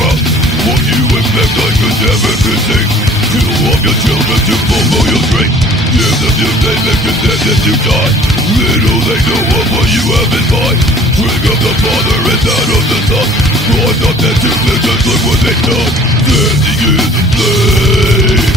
rock What you expect I could never conceive Kill off your children to follow your dream Give them your name and condemn them to die. Little they know of what you have in mind Bring of the Father and that of the Son. Rise up and to visions look what they've done Standing in the flames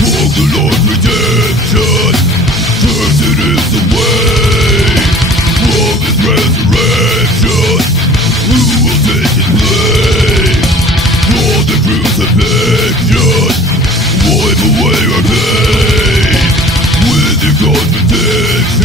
For the Lord's redemption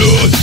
contradiction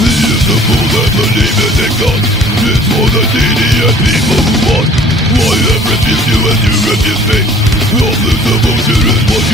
He is the fool that believeth in God. It's for the needy and people who want I have refused you and you refuse me All this emotion is what you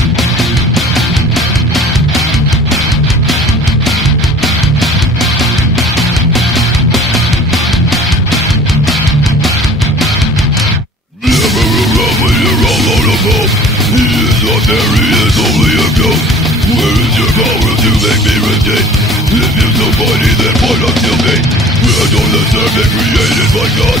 is he is only a ghost. Where is your power to make me retain? If you're so mighty, then why not kill me? And on the serpent created by God.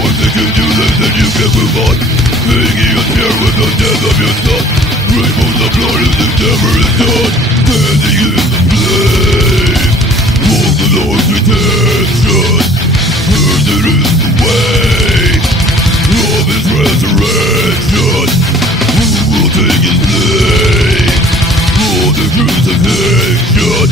Once you can do this, then you can move on. Making us here with the death of your son Rainbows of blood the never is done in the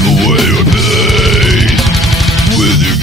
Away your pain With your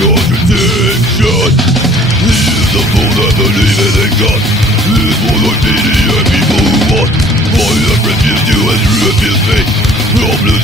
He is the fool that believeth in God. Is for the needy and people who want I you you refuse me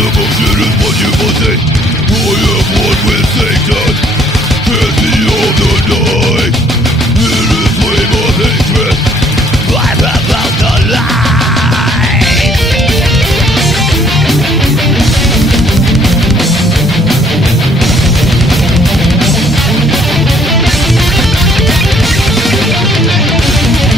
emotion